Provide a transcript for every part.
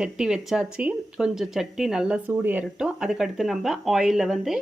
சட்டி வச்சாச்சு. கொஞ்சம் சட்டி நல்லா சூடு ஏறட்டும். அதுக்கடுத்து நம்ம ஆயிலில் வந்து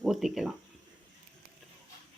ஊற்றிக்கலாம்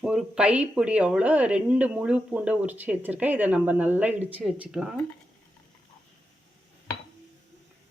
ஒரு கைப்பிடி அவ்வளோ ரெண்டு முழு பூண்டை உரித்து வச்சுருக்கேன். இதை நம்ம நல்லா இடித்து வச்சுக்கலாம்.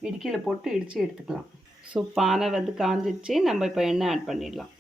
இடுக்கியில் போட்டு இடித்து எடுத்துக்கலாம். ஸோ பானை வந்து காஞ்சிச்சு. நம்ம இப்போ எண்ணெய் ஆட் பண்ணிடலாம்.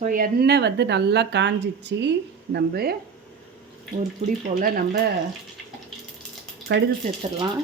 ஸோ எண்ணெய் வந்து நல்லா காஞ்சிச்சு. நம்ம ஒரு புடி போல் நம்ம கடுகு சேர்த்துடலாம்.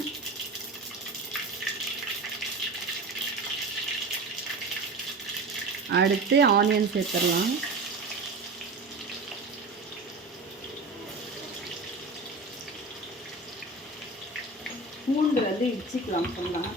அடுத்து ஆனியன் சேர்த்துடலாம். பூண்டு வந்து இடிச்சிக்கலாம் ஃபுல்லாக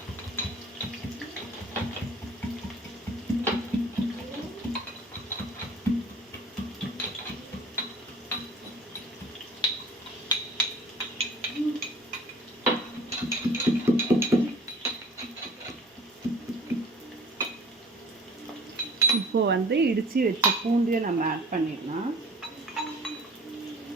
வந்து இடித்து வச்ச பூண்டையும் நம்ம ஆட் பண்ணிடலாம்.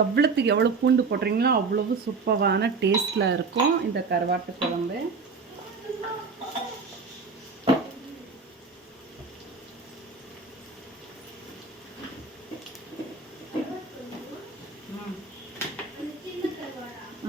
எவ்வளோத்துக்கு எவ்வளோ பூண்டு போடுறீங்களோ அவ்வளவு சூப்பரான டேஸ்ட்டில் இருக்கும் இந்த கருவாட்டு குழம்பு.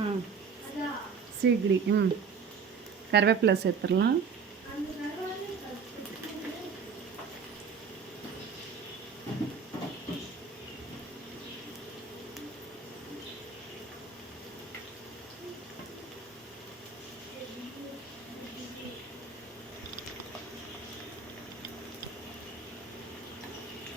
ம். சீக்கிரி ம். கருவேப்பிலை சேர்த்துடலாம்.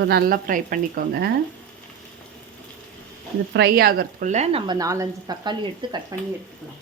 ஸோ நல்லா ஃப்ரை பண்ணிக்கோங்க. இது ஃப்ரை ஆகிறதுக்குள்ளே நம்ம நாலஞ்சு தக்காளி எடுத்து கட் பண்ணி எடுத்துக்கலாம்.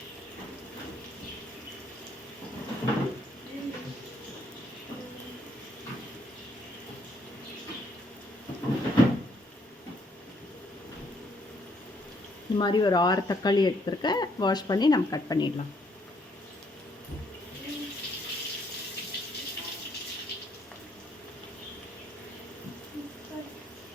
இது மாதிரி ஒரு ஆறு தக்காளி எடுத்துருக்க வாஷ் பண்ணி நம்ம கட் பண்ணிடலாம்.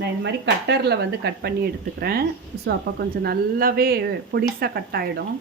நான் இந்த மாதிரி கட்டரில் வந்து கட் பண்ணி எடுத்துக்கிறேன். ஸோ அப்போ கொஞ்சம் நல்லாவே பொடிசாக கட் ஆகிடும்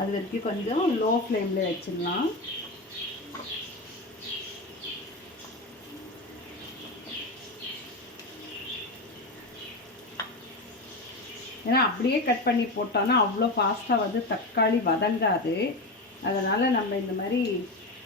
அது வரைக்கும் கொஞ்சம் லோ ஃப்ளேமில் வச்சிடலாம். ஏன்னா அப்படியே கட் பண்ணி போட்டோன்னா அவ்வளோ ஃபாஸ்ட்டாக வந்து தக்காளி வதங்காது. அதனால் நம்ம இந்த மாதிரி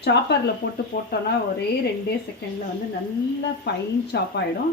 சாப்பரில் போட்டு போட்டோன்னா ஒரே ரெண்டே செகண்டில் வந்து நல்லா ஃபைன் சாப் ஆகிடும்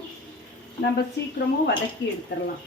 நம்ம சீக்கிரமும் வதக்கி எடுத்துடலாம்.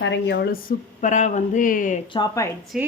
பாருங்க எவ்வளோ சூப்பராக வந்து சாப் ஆயிடுச்சு.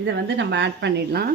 இதை வந்து நம்ம ஆட் பண்ணிடலாம்.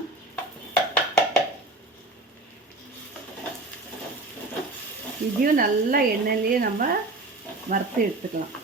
இதையும் நல்லா எண்ணெயிலேயே நம்ம வறுத்து எடுத்துக்கலாம்.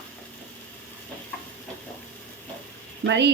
இது மாதிரி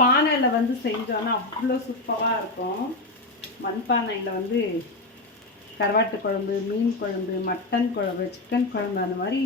பானையில் வந்து செஞ்சோன்னா அவ்வளோ சூப்பராக இருக்கும். மண்பானையில் வந்து கருவாட்டு குழம்பு மீன் குழம்பு மட்டன் குழம்பு சிக்கன் குழம்பு அந்த மாதிரி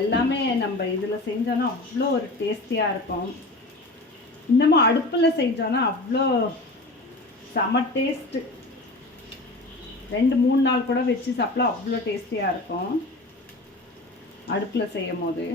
எல்லாமே நம்ம இதில் செஞ்சோன்னா அவ்வளோ ஒரு டேஸ்டியாக இருக்கும். இன்னமும் அடுப்பில் செஞ்சோன்னா அவ்வளோ செம டேஸ்ட்டு ரெண்டு மூணு நாள் கூட வச்சு சாப்பிடலாம் அவ்வளோ டேஸ்டியாக இருக்கும். அடுப்பில் செய்யும் போது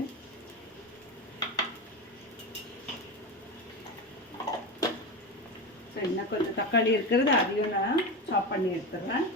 ஸோ இன்னும் கொஞ்சம் தக்காளி இருக்கிறது அதையும் நான் சாப் பண்ணி எடுத்துடுறேன்.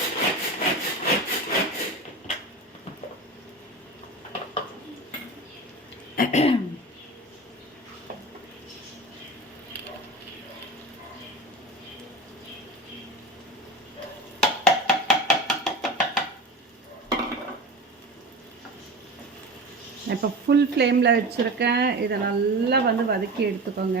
ஃப்ளேமில் வச்சுருக்கேன். இதை நல்லா வந்து வதக்கி எடுத்துக்கோங்க.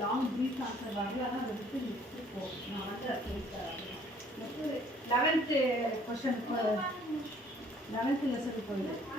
லாங் வந்து நான் லெவன்த்து கொஷன் லெவன்த்து லெசன் போயிடுது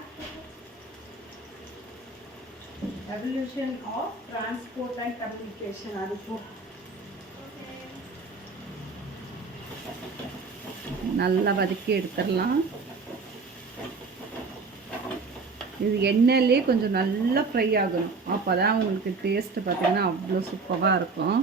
evolution of transport and communication அதுக்கும் நல்லா வதக்கி எடுத்துடலாம். இது எண்ணெயிலே கொஞ்சம் நல்லா ஃப்ரை ஆகணும். அப்போ தான் உங்களுக்கு டேஸ்ட்டு பார்த்தீங்கன்னா அவ்வளோ சூப்பராக இருக்கும்.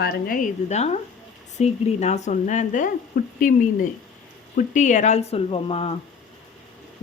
பாருங்கள் இதுதான் சீக்கிரி நான் சொன்ன அந்த குட்டி மீன் குட்டி இறால் சொல்வோமா?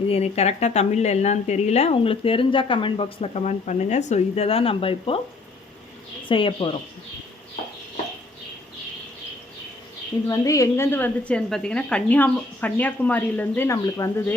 இது எனக்கு கரெக்டாக தமிழில் என்னன்னு தெரியல. உங்களுக்கு தெரிஞ்சால் கமெண்ட் பாக்ஸில் கமெண்ட் பண்ணுங்கள் ஸோ இதை தான் நம்ம இப்போது செய்ய போகிறோம் இது வந்து எங்கேருந்து வந்துச்சுன்னு பார்த்தீங்கன்னா கன்னியாமு கன்னியாகுமரியிலேருந்து நம்மளுக்கு வந்தது.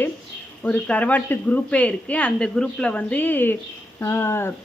ஒரு கரவாட்டு குரூப்பே இருக்குது அந்த குரூப்பில் வந்து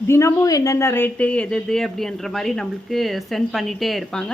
தினமும் என்னென்ன ரேட்டு எது எது அப்படின்ற மாதிரி நம்மளுக்கு சென்ட் பண்ணிகிட்டே இருப்பாங்க.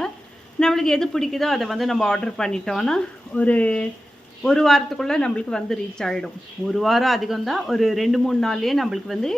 நம்மளுக்கு எது பிடிக்குதோ அதை வந்து நம்ம ஆர்டர் பண்ணிட்டோன்னா ஒரு ஒரு வாரத்துக்குள்ளே நம்மளுக்கு வந்து ரீச் ஆகிடும் ஒரு வாரம் அதிகம் தான் ஒரு ரெண்டு மூணு நாள்லேயே நம்மளுக்கு வந்து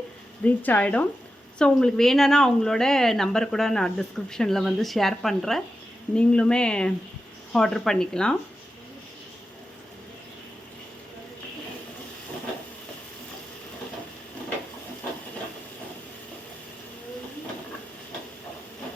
ரீச் ஆகிடும் ஸோ உங்களுக்கு வேணும்னா அவங்களோட நம்பர் கூட நான் டிஸ்கிரிப்ஷனில் வந்து ஷேர் பண்ணுறேன் நீங்களுமே ஆர்டர் பண்ணிக்கலாம்.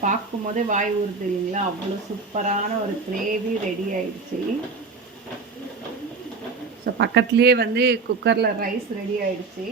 பார்க்கும் போதே வாய் ஊறுது இல்லைங்களா? அவ்வளோ சூப்பரான ஒரு கிரேவி ரெடி ஆயிடுச்சு. ஸோ பக்கத்துலேயே வந்து குக்கரில் ரைஸ் ரெடி ஆயிடுச்சு.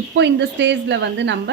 இப்போ இந்த ஸ்டேஜில் வந்து நம்ம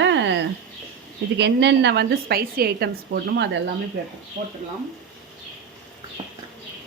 இதுக்கு என்னென்ன வந்து ஸ்பைசி ஐட்டம்ஸ் போடணுமோ அது எல்லாமே போட்டு போட்டுடலாம்.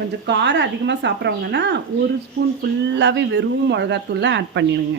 கொஞ்சம் காரம் அதிகமாக சாப்பிட்றவங்கன்னா ஒரு ஸ்பூன் ஃபுல்லாகவே வெறும் மிளகாத்தூளில் ஆட் பண்ணிடுங்க.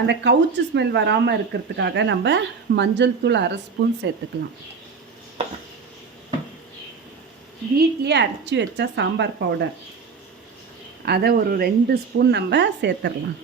அந்த கவுச்சு ஸ்மெல் வராமல் இருக்கிறதுக்காக நம்ம மஞ்சள் தூள் அரை ஸ்பூன் சேர்த்துக்கலாம். வீட்லேயே அரைச்சி வச்சா சாம்பார் பவுடர் அதை ஒரு ரெண்டு ஸ்பூன் நம்ம சேர்த்துடலாம்.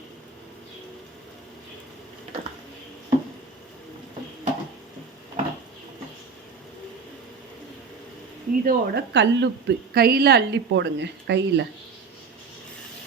இதோட கல்லுப்பு. கையில் அள்ளி போடுங்க. கையில்.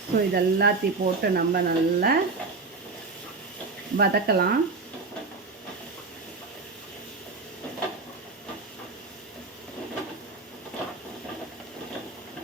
ஸோ இதெல்லாத்தையும் போட்டு நம்ம நல்லா வதக்கலாம்.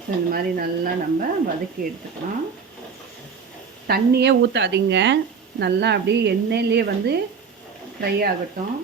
ஸோ இந்த மாதிரி நல்லா நம்ம வதக்கி எடுத்துக்கலாம். தண்ணியே ஊற்றாதீங்க நல்லா அப்படியே எண்ணெயிலே வந்து ஃப்ரை ஆகட்டும்.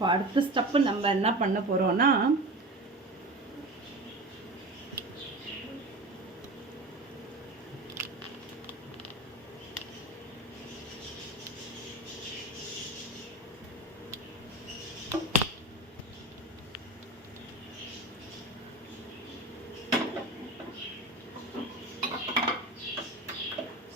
இப்போ அடுத்த ஸ்டெப்பு நம்ம என்ன பண்ண போகிறோம்னா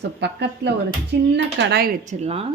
ஸோ பக்கத்தில் ஒரு சின்ன கடாய் வச்சிடலாம்.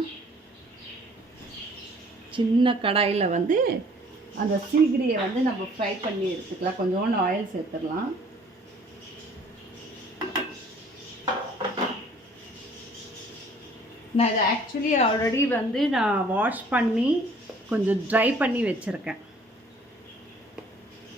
சின்ன கடாயில் வந்து அந்த சீகிரியை வந்து நம்ம ஃப்ரை பண்ணி எடுத்துக்கலாம். கொஞ்சோண்டு ஆயில் சேர்த்துடலாம். நான் இதை ஆக்சுவலி ஆல்ரெடி வந்து நான் வாஷ் பண்ணி கொஞ்சம் ட்ரை பண்ணி வச்சுருக்கேன்.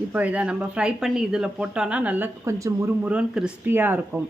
இப்போ இதை நம்ம ஃப்ரை பண்ணி இதில் போட்டோன்னா நல்லா கொஞ்சம் முறுமுறுன்னு கிறிஸ்பியாக இருக்கும்.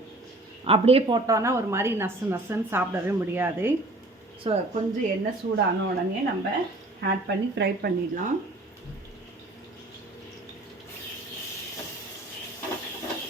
அப்படியே போட்டோன்னா ஒரு மாதிரி நசு நசுன்னு சாப்பிடவே முடியாது. ஸோ கொஞ்சம் எண்ணெய் சூடான உடனே நம்ம ஆட் பண்ணி ஃப்ரை பண்ணிடலாம்.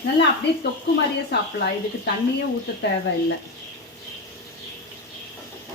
நல்லா அப்படியே தொக்கு மாதிரியே சாப்பிடலாம். இதுக்கு தண்ணியே ஊற்ற தேவையில்லை.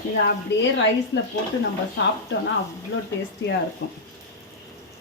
இதை அப்படியே ரைஸில் போட்டு நம்ம சாப்பிட்டோன்னா அவ்வளோ டேஸ்டியாக இருக்கும்.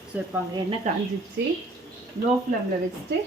ஸோ இப்போ அங்கே எண்ணெய் காஞ்சிச்சு லோ ஃப்ளேமில் வச்சுட்டு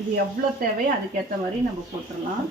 இது எவ்வளோ தேவையோ அதுக்கேற்ற மாதிரி நம்ம போட்டுடலாம்.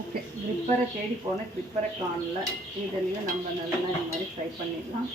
ஓகே க்ரிப்பரை தேடி போனேன் க்ரிப்பரை காணல. இதுலேயும் நம்ம நல்லா இந்த மாதிரி ஃப்ரை பண்ணிடலாம்.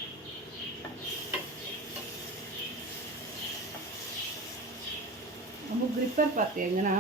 நம்ம க்ரிப்பர் பார்த்தீங்கன்னா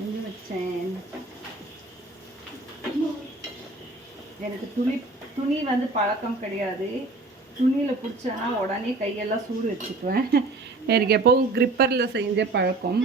எங்கே வச்சேன். எனக்கு துணி துணி வந்து பழக்கம் கிடையாது. துணியில் பிடிச்சேன்னா உடனே கையெல்லாம் சூடு வச்சுக்குவேன். எனக்கு எப்போவும் க்ரிப்பரில் செஞ்ச பழக்கம்.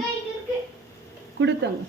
கொடுத்தோங்க.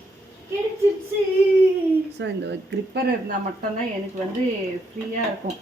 ஸோ இந்த க்ரிப்பர் இருந்தால் மட்டும்தான் எனக்கு வந்து ஃப்ரீயாக இருக்கும்.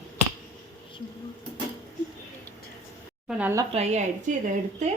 இப்போ நல்லா ஃப்ரை ஆயிடுச்சு. இதை எடுத்து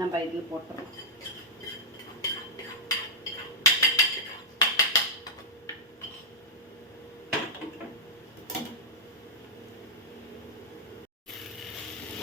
நம்ம இதில் போட்டுறோம்.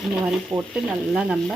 இந்த மாதிரி போட்டு நல்லா நம்ம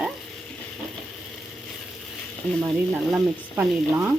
இந்த மாதிரி நல்லா மிக்ஸ் பண்ணிடலாம்.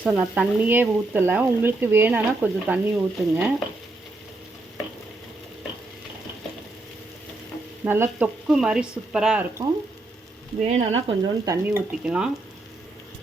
ஸோ நான் தண்ணியே ஊற்றலை உங்களுக்கு வேணும்னா கொஞ்சம் தண்ணி ஊற்றுங்க நல்லா தொக்கு மாதிரி சூப்பராக இருக்கும். வேணும்னா கொஞ்சோண்டு தண்ணி ஊற்றிக்கலாம்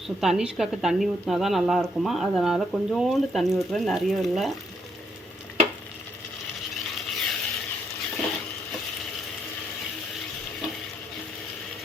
ஸோ தனிஷ்காக்கு தண்ணி ஊற்றினா தான் நல்லா இருக்குமா? அதனால் கொஞ்சோண்டு தண்ணி ஊற்றுறேன் நிறைய இல்லை.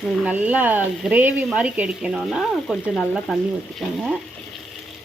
நல்லா கிரேவி மாதிரி கிடைக்கணும்னா கொஞ்சம் நல்லா தண்ணி ஊற்றிக்கோங்க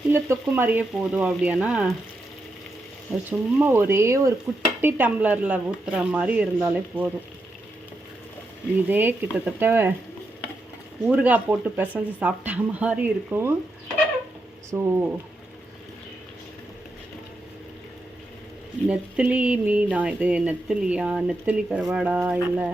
இல்லை தொக்கு மாதிரியே போதும் அப்படின்னா அது சும்மா ஒரே ஒரு குட்டி டம்ளரில் ஊற்றுற மாதிரி இருந்தாலே போதும். இதே கிட்டத்தட்ட ஊறுகாய் போட்டு பிசைஞ்சு சாப்பிட்டா மாதிரி இருக்கும். ஸோ நெத்திலி மீனா இது? நெத்திலியா? நெத்திலி கருவாடா இல்லை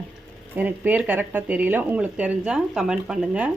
எனக்கு பேர் கரெக்டாக தெரியல. உங்களுக்கு தெரிஞ்சால் கமெண்ட் பண்ணுங்கள்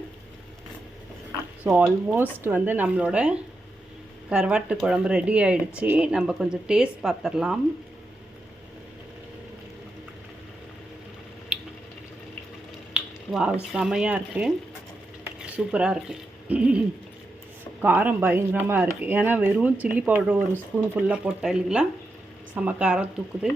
ஸோ ஆல்மோஸ்ட் வந்து நம்மளோட கருவாட்டு குழம்பு ரெடி ஆயிடுச்சு. நம்ம கொஞ்சம் டேஸ்ட் பார்த்துடலாம் வாவ் செமையாக இருக்குது சூப்பராக இருக்குது காரம் பயங்கரமாக இருக்குது ஏன்னா வெறும் சில்லி பவுடர் ஒரு ஸ்பூன் ஃபுல்லாக போட்டால் இல்லைங்களா? செம காரம் தூக்குது.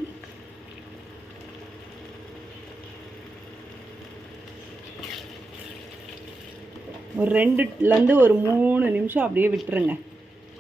ஒரு ரெண்டுலேருந்து ஒரு மூணு நிமிஷம் அப்படியே விட்டுருங்க.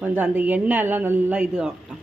கொஞ்சம் அந்த எண்ணெய் எல்லாம் நல்லா இது ஆகட்டும்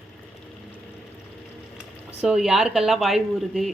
ஸோ யாருக்கெல்லாம் வாய் ஊறுது?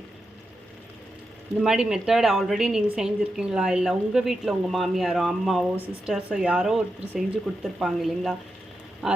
இந்த மாதிரி மெத்தட் ஆல்ரெடி நீங்கள் செஞ்சுருக்கீங்களா? இல்லை உங்கள் வீட்டில் உங்கள் மாமியாரோ அம்மாவோ சிஸ்டர்ஸோ யாரோ ஒருத்தர் செஞ்சு கொடுத்துருப்பாங்க இல்லைங்களா?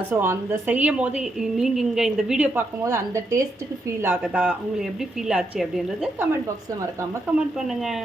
ஸோ அந்த செய்யும் போது நீங்கள் இங்கே இந்த வீடியோ பார்க்கும்போது அந்த டேஸ்ட்டுக்கு ஃபீல் ஆகுதா? உங்களுக்கு எப்படி ஃபீல் ஆச்சு அப்படின்றது கமெண்ட் பாக்ஸில் மறக்காமல் கமெண்ட் பண்ணுங்கள்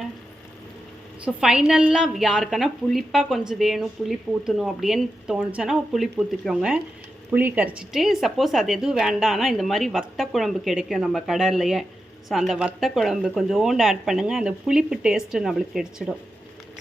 ஸோ ஃபைனலாக யாருக்கானா புளிப்பாக கொஞ்சம் வேணும் புளி பூத்தணும் அப்படின்னு தோணுச்சுன்னா புளி பூத்துக்கோங்க. புளி கரைச்சிட்டு சப்போஸ் அது எதுவும் வேண்டாம்னா இந்த மாதிரி வத்த குழம்பு கிடைக்கும் நம்ம கடல்லையே. ஸோ அந்த வத்த குழம்பு கொஞ்சோண்டு ஆட் பண்ணுங்கள் அந்த புளிப்பு டேஸ்ட்டு நம்மளுக்கு கிடைச்சிடும்.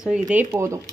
ஸோ இதே போதும்.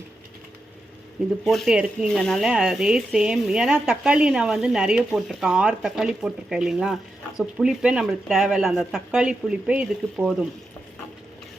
இது போட்டு இறக்குனீங்கனால அதே சேம் ஏன்னா தக்காளி நான் வந்து நிறைய போட்டிருக்கேன். ஆறு தக்காளி போட்டிருக்கேன் இல்லைங்களா? ஸோ புளிப்பே நம்மளுக்கு தேவையில்லை. அந்த தக்காளி புளிப்பே இதுக்கு போதும்.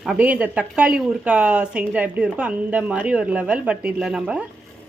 அப்படியே இந்த தக்காளி ஊறுக்காய் செஞ்சால் எப்படி இருக்கும் அந்த மாதிரி ஒரு லெவல் பட் இதில் நம்ம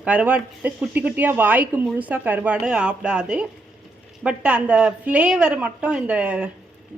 கருவாட்டு குட்டி குட்டியாக வாய்க்கு முழுசாக கருவாடு ஆப்பிடாது பட் அந்த ஃப்ளேவர் மட்டும் இந்த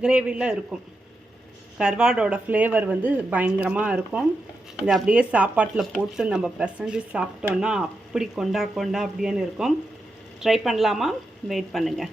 கிரேவியில் இருக்கும். கருவாடோட ஃப்ளேவர் வந்து பயங்கரமாக இருக்கும். இது அப்படியே சாப்பாட்டில் போட்டு நம்ம பிசைஞ்சு சாப்பிட்டோன்னா அப்படி கொண்டா கொண்டா அப்படின்னு இருக்கும். ட்ரை பண்ணலாமா? வெயிட் பண்ணுங்கள்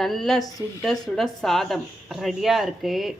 நல்ல சுட சுட சாதம். ரெடியாக இருக்குது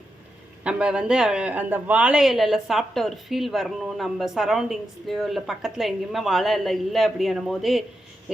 நம்ம வந்து அந்த வாழை இலையில் சாப்பிட்ட ஒரு ஃபீல் வரணும். நம்ம சரௌண்டிங்ஸ்லேயோ இல்லை பக்கத்தில் எங்கேயுமே வாழை இலை இல்லை அப்படின்னும் போது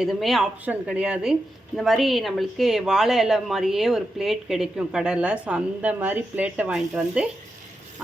எதுவுமே ஆப்ஷன் கிடையாது. இந்த மாதிரி நம்மளுக்கு வாழை இலை மாதிரியே ஒரு பிளேட் கிடைக்கும் கடையில். ஸோ அந்த மாதிரி பிளேட்டை வாங்கிட்டு வந்து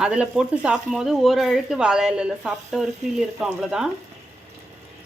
அதில் போட்டு சாப்பிடும்போது ஓரளவுக்கு வாழை இலையில் சாப்பிட்ட ஒரு ஃபீல் இருக்கும். அவ்வளோதான்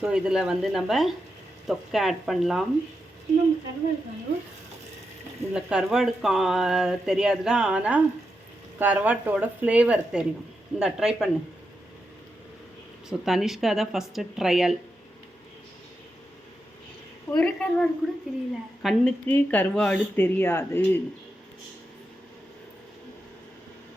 ஸோ இதில் வந்து நம்ம தொக்கை ஆட் பண்ணலாம். இதில் கருவாடு கா தெரியாது தான் ஆனால் கருவாட்டோட ஃப்ளேவர் தெரியும். இந்த ட்ரை பண்ணு. ஸோ தனிஷ்கா தான் ஃபஸ்ட்டு ட்ரையல் ஒரு கருவாடு கூட தெரியல. கண்ணுக்கு கருவாடு தெரியாது.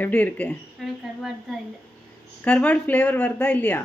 எப்படி இருக்கு? கருவாடு தான் இல்லை. கருவாடு ஃப்ளேவர் வருதா இல்லையா?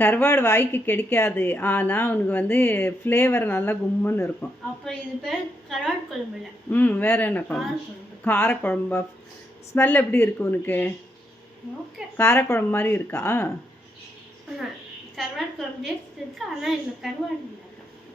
கருவாடு. வாய்க்கு கிடைக்காது. ஆனால் உனக்கு வந்து ஃப்ளேவர் நல்லா கும்முன்னு இருக்கும். ம் வேற என்ன குழம்பு? குழம்பு. காரக்குழம்பா? ஸ்மெல் எப்படி இருக்கு உனக்கு? காரக்குழம்பு மாதிரி இருக்கா? கருவாடு குழம்பு ஆனால் இதில் கருவாடு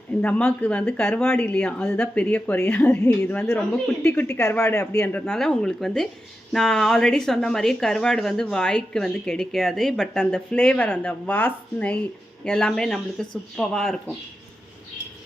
இந்த அம்மாவுக்கு வந்து கருவாடு இல்லையா? அதுதான் பெரிய குறையா இது வந்து ரொம்ப குட்டி குட்டி கருவாடு அப்படின்றதுனால உங்களுக்கு வந்து நான் ஆல்ரெடி சொன்ன மாதிரியே கருவாடு வந்து வாய்க்கு வந்து கிடைக்காது. பட் அந்த ஃப்ளேவர் அந்த வாசனை எல்லாமே நம்மளுக்கு சூப்பராக இருக்கும்.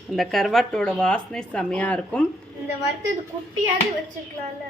அந்த கருவாட்டோட வாசனை செம்மையாக இருக்கும். இந்த வறுத்து இது குட்டியாவது வச்சுக்கலாம்ல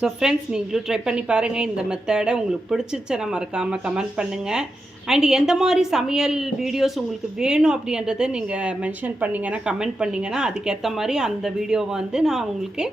ஸோ ஃப்ரெண்ட்ஸ் நீங்களும் ட்ரை பண்ணி பாருங்கள் இந்த மெத்தடை உங்களுக்கு பிடிச்சிச்சுன்னா மறக்காமல் கமெண்ட் பண்ணுங்கள் அண்ட் எந்த மாதிரி சமையல் வீடியோஸ் உங்களுக்கு வேணும் அப்படின்றத நீங்கள் மென்ஷன் பண்ணிங்கன்னா கமெண்ட் பண்ணிங்கன்னா அதுக்கேற்ற மாதிரி அந்த வீடியோவை வந்து நான் உங்களுக்கு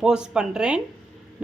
போஸ்ட் பண்ணுறேன்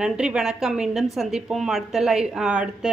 நன்றி வணக்கம். மீண்டும் சந்திப்போம் அடுத்த லைவ் அடுத்த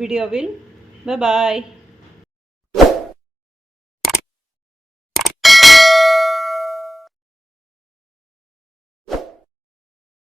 வீடியோவில் பாய்